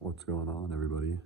What's going on, everybody?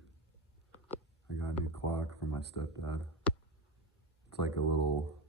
I got a new clock from my stepdad. It's like a little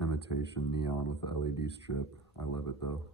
imitation neon with a LED strip. I love it though.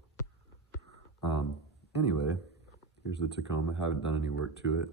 Um, anyway, here's the Tacoma. I haven't done any work to it,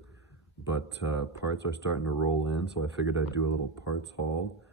but uh, parts are starting to roll in, so I figured I'd do a little parts haul.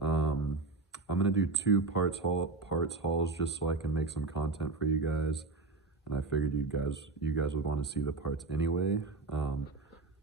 Um, I'm gonna do two parts haul parts hauls just so I can make some content for you guys and I figured you guys you guys would want to see the parts anyway. Um,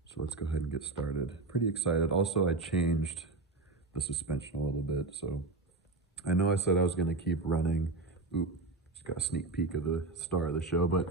so let's go ahead and get started. Pretty excited. Also, I changed the suspension a little bit. So I know I said I was going to keep running. Oop, just got a sneak peek of the star of the show, but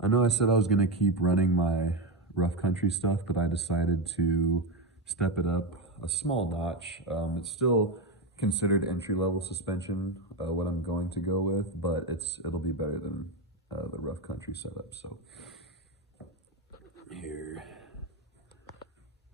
I know I said I was going to keep running my rough country stuff, but I decided to step it up a small notch. Um, it's still considered entry level suspension, uh, what I'm going to go with, but it's it'll be better than uh, the rough country setup. So here,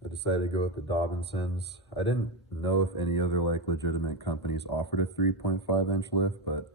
I decided to go with the Dobinsons. I didn't know if any other like legitimate companies offered a 3.5 inch lift, but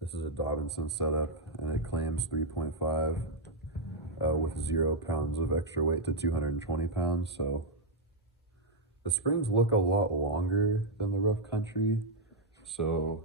this is a Dobinson setup and it claims 3.5 uh, with zero pounds of extra weight to 220 pounds. So the springs look a lot longer than the rough country. So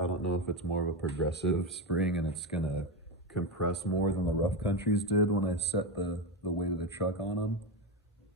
I don't know if it's more of a progressive spring and it's gonna compress more than the rough countries did when I set the, the weight of the truck on them.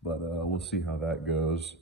But uh, we'll see how that goes.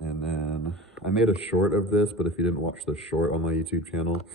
And then I made a short of this, but if you didn't watch the short on my YouTube channel,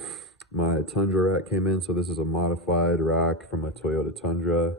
my Tundra rack came in. So this is a modified rack from a Toyota Tundra.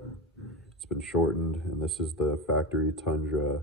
It's been shortened, and this is the factory Tundra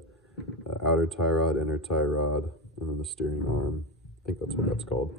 uh, outer tie rod, inner tie rod, and then the steering arm. I think that's what that's called.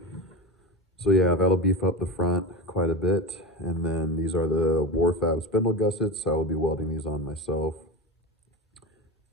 So yeah, that'll beef up the front quite a bit. And then these are the Warfab spindle gussets. I will be welding these on myself.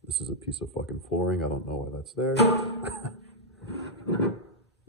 This is a piece of fucking flooring. I don't know why that's there.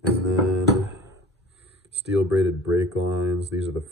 and then steel braided brake lines. These are the,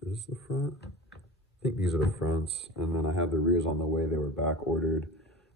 is this the front? I think these are the fronts. And then I have the rears on the way. They were back ordered.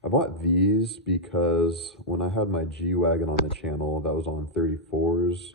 I bought these because when I had my G-Wagon on the channel, that was on 34s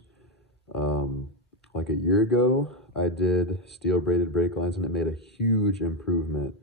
um, like a year ago, I did steel braided brake lines and it made a huge improvement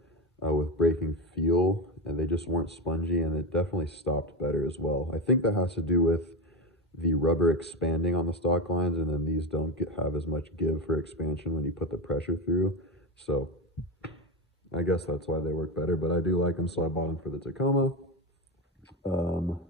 uh, with braking feel and they just weren't spongy and it definitely stopped better as well. I think that has to do with the rubber expanding on the stock lines and then these don't get, have as much give for expansion when you put the pressure through. So I guess that's why they work better, but I do like them, so I bought them for the Tacoma. Um,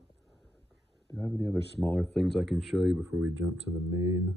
do I have any other smaller things I can show you before we jump to the main?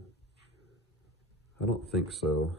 I don't think so.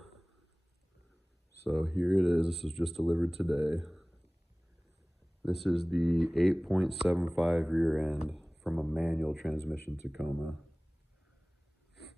So here it is. This is just delivered today. This is the 8.75 rear end from a manual transmission Tacoma.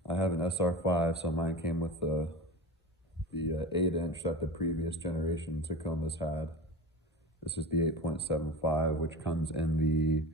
I have an SR5, so mine came with the, the uh, 8 inch that the previous generation Tacomas had. This is the 8.75, which comes in the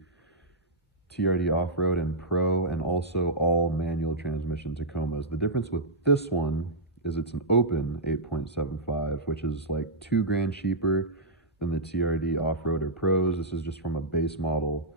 TRD Off-Road and Pro, and also all manual transmission Tacomas. The difference with this one is it's an open 8.75, which is like two grand cheaper than the TRD Off-Road or Pros. This is just from a base model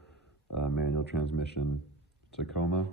uh, manual transmission Tacoma.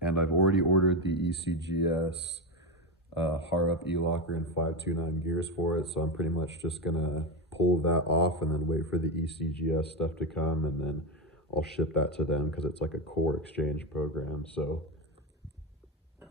And I've already ordered the ECGS uh, Harrop E-Locker and 529 gears for it, so I'm pretty much just gonna pull that off and then wait for the ECGS stuff to come and then I'll ship that to them because it's like a core exchange program. So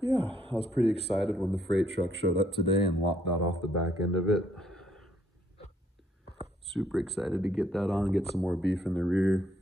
yeah, I was pretty excited when the freight truck showed up today and lopped that off the back end of it. Super excited to get that on, get some more beef in the rear.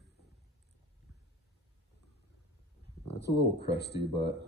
It's a little crusty, but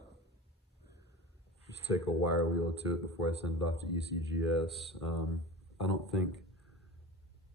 just take a wire wheel to it before I send it off to ECGS. Um, I don't think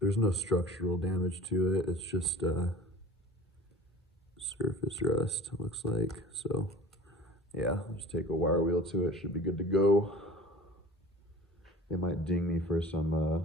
there's no structural damage to it. It's just uh, surface rust, looks like. So yeah, just take a wire wheel to it, should be good to go. They might ding me for some uh,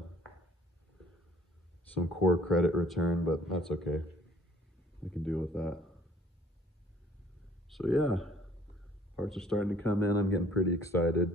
some core credit return, but that's okay. We can deal with that. So yeah, parts are starting to come in. I'm getting pretty excited.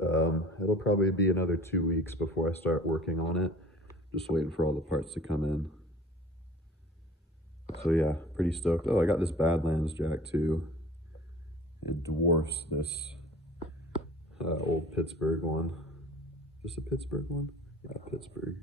Um, it'll probably be another two weeks before I start working on it. Just waiting for all the parts to come in. So yeah, pretty stoked. Oh, I got this Badlands jack too. It dwarfs this uh, old Pittsburgh one. Just a Pittsburgh one? Yeah, Pittsburgh.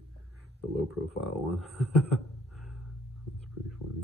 the low profile one. That's pretty funny.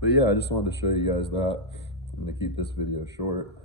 But yeah, I just wanted to show you guys that. I'm gonna keep this video short.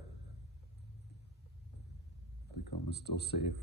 The comb is still safe,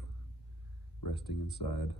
resting inside.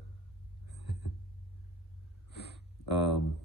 um,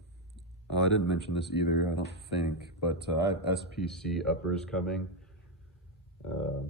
oh, I didn't mention this either, I don't think, but uh, I have SPC uppers coming. Um,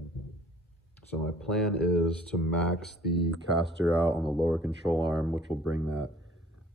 so my plan is to max the caster out on the lower control arm, which will bring that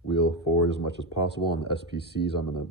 wheel forward as much as possible. On the SPCs, I'm gonna,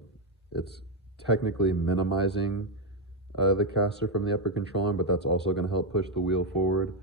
it's technically minimizing uh, the caster from the upper control arm, but that's also gonna help push the wheel forward.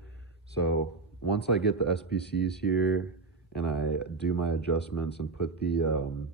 So once I get the SPCs here and I do my adjustments and put the, um,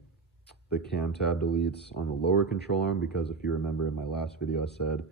the cam tab deletes on the lower control arm, because if you remember in my last video, I said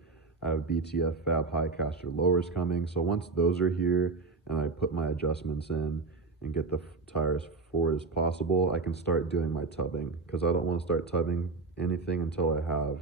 I have BTF Fab High Caster lowers coming. So once those are here and I put my adjustments in and get the tires forward as possible, I can start doing my tubbing because I don't want to start tubbing anything until I have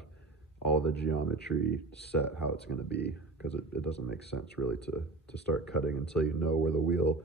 all the geometry set how it's going to be because it, it doesn't make sense really to, to start cutting until you know where the wheel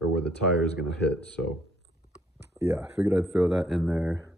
or where the tire is going to hit. So yeah, I figured I'd throw that in there.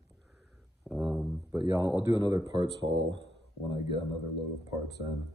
Um, but yeah, I'll, I'll do another parts haul when I get another load of parts in.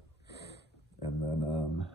And then, um,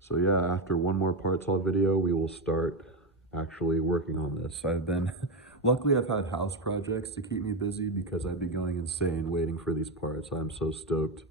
so yeah, after one more parts haul video, we will start actually working on this. I've been, luckily I've had house projects to keep me busy because I'd be going insane waiting for these parts. I'm so stoked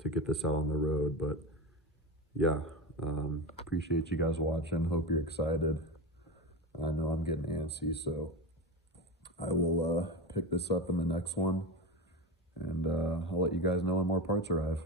to get this out on the road, but yeah, um, appreciate you guys watching. Hope you're excited. I know I'm getting antsy, so I will uh, pick this up in the next one and uh, I'll let you guys know when more parts arrive.